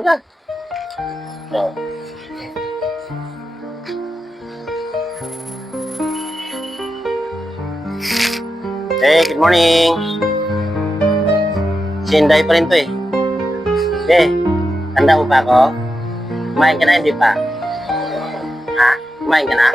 Hey, good morning. Sinday pa rin to eh. Eh, tanda mo pa ako? Kumain ka na, hindi pa? Ha? Kumain ka na?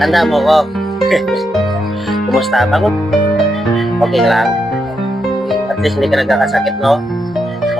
Tanda mo ko. Kumusta? Bago? Okay ka lang? At least hindi ka nagkakasakit, no?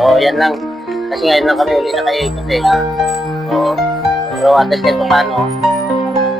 Oo, yan lang. Kasi ngayon lang kami uli na kayo ikot eh. Oo. Pero at least kahit pa paano,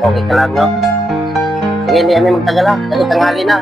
okay ka lang, no? Sige, hindi kami magtagal ah. Kasi tanghali na.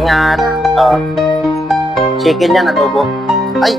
Ingat. Oo. Chicken yan, adobo. Ay!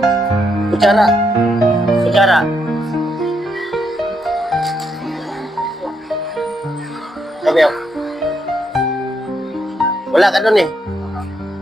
Kutsara! Kutsara! Sabi ako. Wala ka doon eh.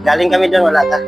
Galing kami doon, wala ka.